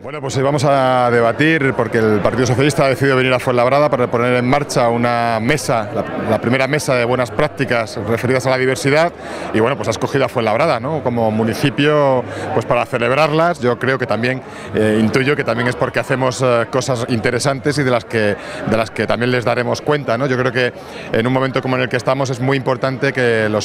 Bueno, pues hoy vamos a debatir porque el Partido Socialista ha decidido venir a Fuenlabrada para poner en marcha una mesa, la, primera mesa de buenas prácticas referidas a la diversidad y bueno, pues ha escogido a Fuenlabrada ¿no? como municipio pues para celebrarlas. Yo creo que también, eh, intuyo que también es porque hacemos eh, cosas interesantes y de las, que, de las que también les daremos cuenta. ¿no? Yo creo que en un momento como en el que estamos es muy importante que los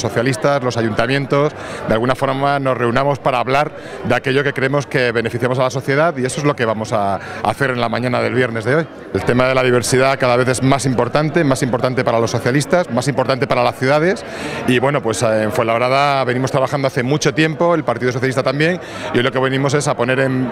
socialistas, los ayuntamientos, de alguna forma nos reunamos para hablar de aquello que creemos que beneficiamos a la sociedad eso es lo que vamos a hacer en la mañana del viernes de hoy. El tema de la diversidad cada vez es más importante, más importante para los socialistas, más importante para las ciudades y bueno, pues eh, en Fuenlabrada venimos trabajando hace mucho tiempo, el Partido Socialista también, y hoy lo que venimos es a poner en,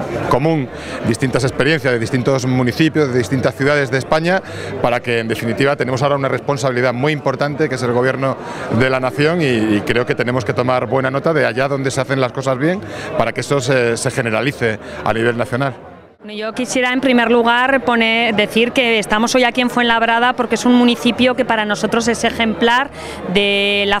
común distintas experiencias de distintos municipios, de distintas ciudades de España, para que en definitiva tenemos ahora una responsabilidad muy importante que es el gobierno de la nación y, creo que tenemos que tomar buena nota de allá donde se hacen las cosas bien para que eso se, se generalice a nivel nacional. Yo quisiera en primer lugar poner, decir que estamos hoy aquí en Fuenlabrada porque es un municipio que para nosotros es ejemplar de la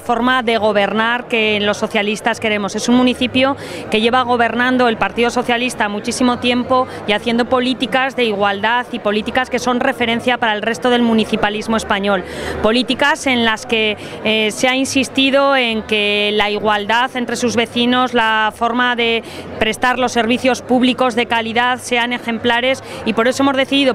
forma de gobernar que los socialistas queremos. Es un municipio que lleva gobernando el Partido Socialista muchísimo tiempo y haciendo políticas de igualdad y políticas que son referencia para el resto del municipalismo español. Políticas en las que eh, se ha insistido en que la igualdad entre sus vecinos, la forma de prestar los servicios públicos de calidad sean ejemplares y por eso hemos decidido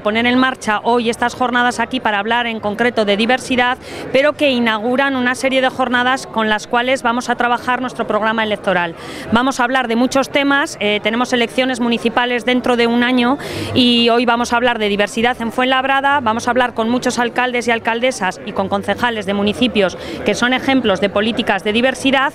poner en marcha hoy estas jornadas aquí para hablar en concreto de diversidad, pero que inauguran una serie de jornadas con las cuales vamos a trabajar nuestro programa electoral. Vamos a hablar de muchos temas, eh, tenemos elecciones municipales dentro de un año y hoy vamos a hablar de diversidad en Fuenlabrada, vamos a hablar con muchos alcaldes y alcaldesas y con concejales de municipios que son ejemplos de políticas de diversidad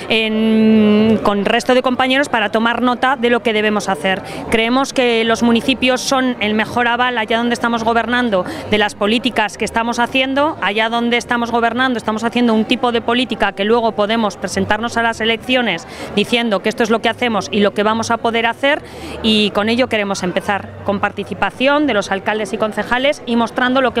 con el resto de compañeros para tomar nota de lo que debemos hacer. Creemos que los municipios son el mejor aval allá donde estamos gobernando de las políticas que estamos haciendo, allá donde estamos gobernando estamos haciendo un tipo de política que luego podemos presentarnos a las elecciones diciendo que esto es lo que hacemos y lo que vamos a poder hacer. Y con ello queremos empezar con participación de los alcaldes y concejales y mostrando lo que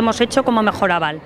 hemos hecho como mejor aval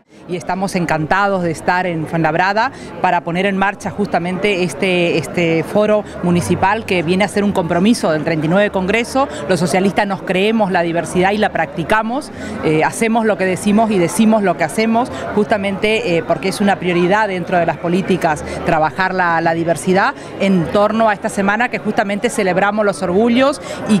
y estamos encantados de estar en Fuenlabrada para poner en marcha justamente este, este foro municipal que viene a ser un compromiso del 39 Congreso. Los socialistas nos creemos la diversidad y la practicamos, eh, hacemos lo que decimos y decimos lo que hacemos, justamente eh, porque es una prioridad dentro de las políticas trabajar la, diversidad en torno a esta semana que justamente celebramos los orgullos y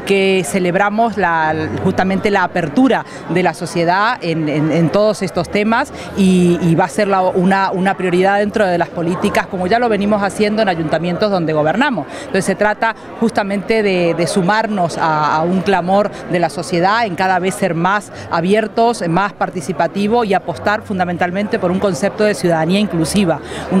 que celebramos la, justamente la apertura de la sociedad en, en todos estos temas y, va a ser una, una, prioridad dentro de las políticas, como ya lo venimos haciendo en ayuntamientos donde gobernamos. Entonces se trata justamente de, sumarnos a, un clamor de la sociedad, en cada vez ser más abiertos, más participativos y apostar fundamentalmente por un concepto de ciudadanía inclusiva, un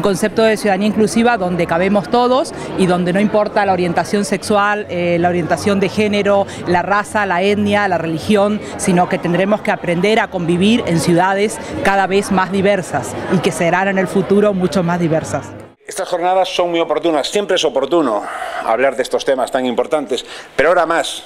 concepto de ciudadanía inclusiva donde cabemos todos y donde no importa la orientación sexual, eh, la orientación de género, la raza, la etnia, la religión, sino que tendremos que aprender a convivir en ciudades cada vez más diversas y que serán en el futuro mucho más diversas. Estas jornadas son muy oportunas, siempre es oportuno hablar de estos temas tan importantes, pero ahora más.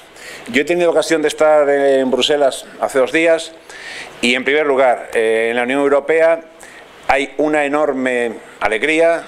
Yo he tenido ocasión de estar en Bruselas hace dos días y en primer lugar, eh, en la Unión Europea hay una enorme alegría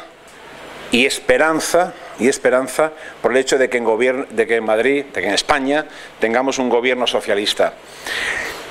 y esperanza y esperanza por el hecho de que en, de que en Madrid, de que en España tengamos un gobierno socialista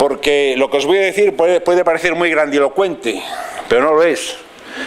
porque lo que os voy a decir puede, parecer muy grandilocuente, pero no lo es.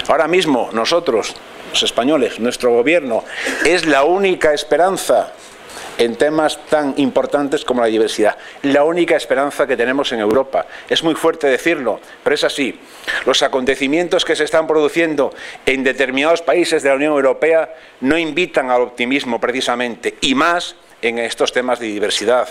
Ahora mismo nosotros, los españoles, nuestro gobierno, es la única esperanza en temas tan importantes como la diversidad. La única esperanza que tenemos en Europa. Es muy fuerte decirlo, pero es así. Los acontecimientos que se están produciendo en determinados países de la Unión Europea no invitan al optimismo precisamente, y más en estos temas de diversidad.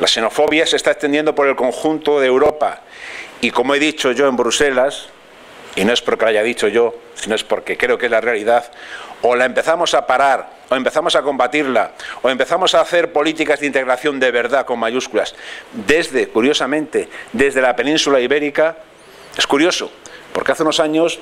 La xenofobia se está extendiendo por el conjunto de Europa. Y como he dicho yo en Bruselas, y no es porque lo haya dicho yo, sino es porque creo que es la realidad, o la empezamos a parar, o empezamos a combatirla, o empezamos a hacer políticas de integración de verdad con mayúsculas, desde, curiosamente, desde la península ibérica, es curioso, porque hace unos años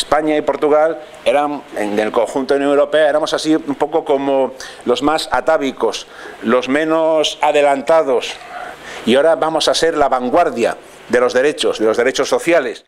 España y Portugal eran, en el conjunto de la Unión Europea, éramos así un poco como los más atávicos, los menos adelantados, y ahora vamos a ser la vanguardia de los derechos, de los derechos sociales.